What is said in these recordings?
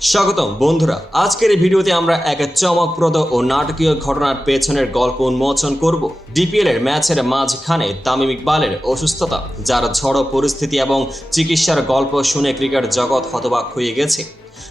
স্বাগতম, বন্ধুরা। আজকের এই ভিডিওতে আমরা এক চমকপ্রদ ও নাটকীয় ঘটনার পেছনের গল্প উন্মোচন করব। ডিপিএল এর ম্যাচের মাঝখানে তামিম ইকবালের অসুস্থতা, যার ঝড়ো পরিস্থিতি এবং চিকিৎসার গল্প শুনে ক্রিকেট জগৎ হতবাক হয়ে গেছে।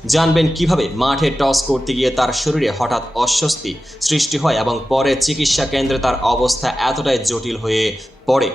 জানবেন কীভাবে মাঠে টস করতে গিয়ে তার শরীরে হঠাৎ অস্বস্তি সৃষ্টি হয় এবং পরে চিকিৎসা কেন্দ্রে তার অবস্থা এতটাই জটিল হয়ে পড়ে।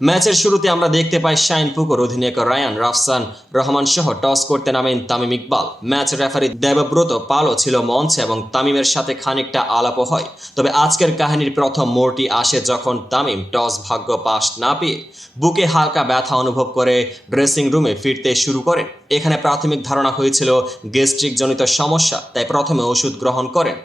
ম্যাচের শুরুতে আমরা দেখতে পাই শাইন পুকুর অধিনায়ক রায়ান রাফসান রহমান সহ টস করতে নামেন তামিম ইকবাল। ম্যাচ রেফারি দেবব্রত পালও ছিল মঞ্চে এবং তামিমের সাথে খানিকটা আলাপও হয়। তবে আজকের কাহিনীর প্রথম মোড়টি আসে যখন তামিম টস ভাগ্য পাস না পেয়ে বুকে হালকা ব্যথা অনুভব করে ড্রেসিং রুমে ফিরতে শুরু করেন। এখানে প্রাথমিক ধারণা হয়েছিল গ্যাস্ট্রিক জনিত সমস্যা, তাই প্রথমে ওষুধ গ্রহণ করেন।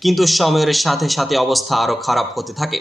কিন্তু সময়ের সাথে সাথে অবস্থা আরও খারাপ হতে থাকে।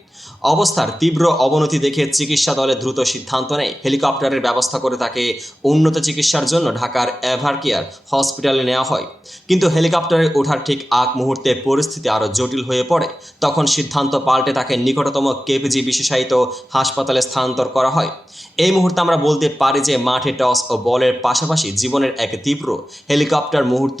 অবস্থার তীব্র অবনতি দেখে চিকিৎসা দলে দ্রুত সিদ্ধান্ত নেয়। হেলিকপ্টারের ব্যবস্থা করে তাকে উন্নত চিকিৎসার জন্য ঢাকার এভার কেয়ার হসপিটালে নেওয়া হয়। কিন্তু হেলিকপ্টারে ওঠার ঠিক আগ মুহূর্তে পরিস্থিতি আরও জটিল হয়ে পড়ে। তখন সিদ্ধান্ত পাল্টে তাকে নিকটতম কেপিজি বিশেষায়িত হাসপাতালে স্থানান্তর করা হয়। এই মুহূর্তে আমরা বলতে পারি যে মাঠে টস ও বলের পাশাপাশি জীবনের এক তীব্র হেলিকপ্টার মুহূর্ত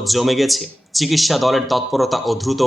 জমে গেছে। চিকিৎসা দলের তৎপরতা ও দ্রুত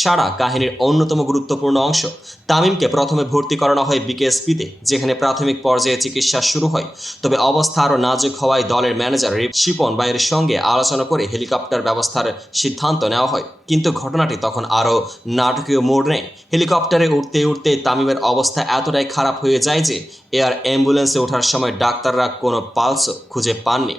সারা কাহিনীর অন্যতম গুরুত্বপূর্ণ অংশ। তামিমকে প্রথমে ভর্তি করানো হয় বিকেএসপিতে, যেখানে প্রাথমিক পর্যায়ে চিকিৎসা শুরু হয়। তবে অবস্থা আরও নাজুক হওয়ায় দলের ম্যানেজার শিপন বাইরের সঙ্গে আলোচনা করে হেলিকপ্টার ব্যবস্থার সিদ্ধান্ত নেওয়া হয়। কিন্তু ঘটনাটি তখন আরও নাটকীয় মোড় নেয় হেলিকপ্টারে উঠতে উঠতে তামিমের অবস্থা এতটাই খারাপ হয়ে যায় যে এয়ার অ্যাম্বুলেন্সে ওঠার সময় ডাক্তাররা কোনো পালসও খুঁজে পাননি।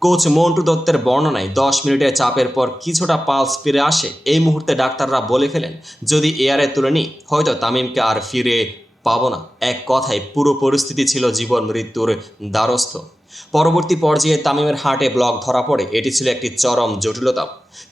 কোচ মন্টু দত্তের বর্ণনায় দশ মিনিটের চাপের পর কিছুটা পালস ফিরে আসে। এই মুহূর্তে ডাক্তাররা বলে ফেলেন, যদি এয়ারে তুলে নিই, হয়তো তামিমকে আর ফিরে পাবো না। এক কথায়, পুরো পরিস্থিতি ছিল জীবন মৃত্যুর দ্বারস্থ। পরবর্তী পর্যায়ে তামিমের হার্টে ব্লক ধরা পড়ে। এটি ছিল একটি চরম জটিলতা।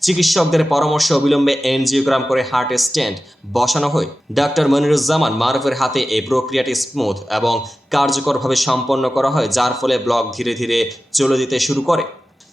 চিকিৎসকদের পরামর্শ অবিলম্বে এনজিওগ্রাম করে হার্টে স্ট্যান্ড বসানো হয়। ডাক্তার মনিরুজ্জামান মারুফের হাতে এই প্রক্রিয়াটি স্মুথ এবং কার্যকরভাবে সম্পন্ন করা হয়, যার ফলে ব্লক ধীরে ধীরে চলে দিতে শুরু করে।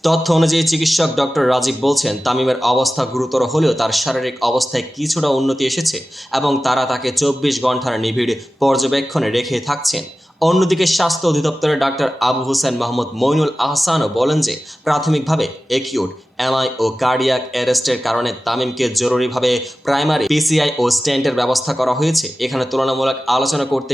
তথ্য অনুযায়ী চিকিৎসক ডক্টর রাজীব বলছেন, তামিমের অবস্থা গুরুতর হলেও তার শারীরিক অবস্থায় কিছুটা উন্নতি এসেছে এবং তারা তাকে চব্বিশ ঘণ্টার নিবিড় পর্যবেক্ষণে রেখে থাকছেন। অন্যদিকে স্বাস্থ্য অধিদপ্তরের ডাক্তার আবু হোসেন মোহাম্মদ মইনুল আহসানও বলেন যে প্রাথমিকভাবে একিউট এমআই ও কার্ডিয়াক অ্যারেস্টের কারণে তামিমকে জরুরিভাবে প্রাইমারি, পিসিআই ও স্ট্যান্টের ব্যবস্থা করা হয়েছে। এখানে তুলনামূলক আলোচনা করতে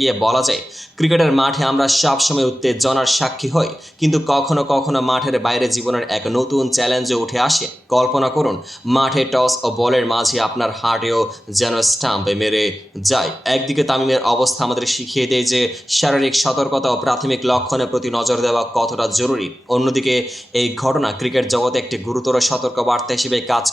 গিয়ে বলা যায়, ক্রিকেটের মাঠে আমরা সবসময় উত্তেজনার সাক্ষী হই, কিন্তু কখনো কখনো মাঠের বাইরে জীবনের এক নতুন চ্যালেঞ্জও উঠে আসে। কল্পনা করুন, মাঠে টস ও বলের মাঝে আপনার হার্টেও যেন স্টাম্পে মেরে যায়। একদিকে তামিমের অবস্থা আমাদের শিখিয়ে দেয় যে, শারীরিক সতর্কতা ও প্রাথমিক লক্ষণের প্রতি নজর দেওয়া কতটা জরুরি। অন্যদিকে এই ঘটনা ক্রিকেট জগতে একটি গুরুত্ব গুরুতর সতর্কবার্তা হিসেবে কাজ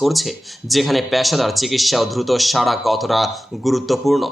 করছে, যেখানে পেশাদার চিকিৎসা ও দ্রুত সারা কতটা গুরুত্বপূর্ণ।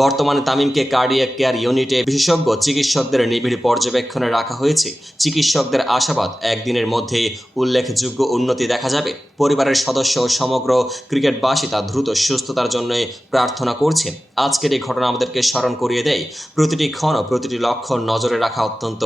বর্তমানে তামিমকে কার্ডিয়াক কেয়ার ইউনিটে বিশেষজ্ঞ চিকিৎসকদের নিবিড় পর্যবেক্ষণে রাখা হয়েছে। চিকিৎসকদের আশাবাদ একদিনের মধ্যে উল্লেখযোগ্য উন্নতি দেখা যাবে। পরিবারের সদস্য ও সমগ্র ক্রিকেটবাসী তার দ্রুত সুস্থতার জন্য প্রার্থনা করছে আজকের এই ঘটনা আমাদেরকে স্মরণ করিয়ে দেয়, প্রতিটি ক্ষণ ও প্রতিটি লক্ষণ নজরে রাখা অত্যন্ত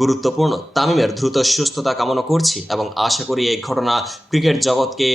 গুরুত্বপূর্ণ। তামিমের দ্রুত সুস্থতা কামনা করছি এবং আশা করি এই ঘটনা ক্রিকেট জগৎকে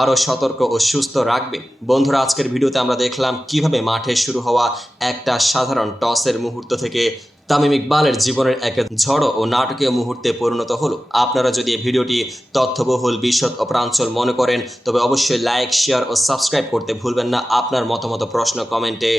আরও সতর্ক ও সুস্থ রাখবে। বন্ধুরা, আজকের ভিডিওতে আমরা দেখলাম কীভাবে মাঠে শুরু হওয়া একটা সাধারণ টসের মুহূর্ত থেকে তামিম ইকবালের জীবনের এক ঝড়ো ও নাটকীয় মুহূর্তে পরিণত হলো। আপনারা যদি এই ভিডিওটি তথ্যবহুল, বিশদ ও প্রাঞ্চল মনে করেন, তবে অবশ্যই লাইক, শেয়ার ও সাবস্ক্রাইব করতে ভুলবেন না। আপনার মতামত, প্রশ্ন, কমেন্টে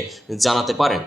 জানাতে পারেন।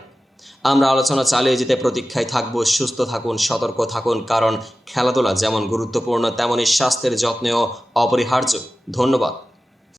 আমরা আলোচনা চালিয়ে যেতে প্রতীক্ষায় থাকব, সুস্থ থাকুন, সতর্ক থাকুন, কারণ খেলাধুলা যেমন গুরুত্বপূর্ণ তেমনই স্বাস্থ্যের যত্নেও অপরিহার্য। ধন্যবাদ।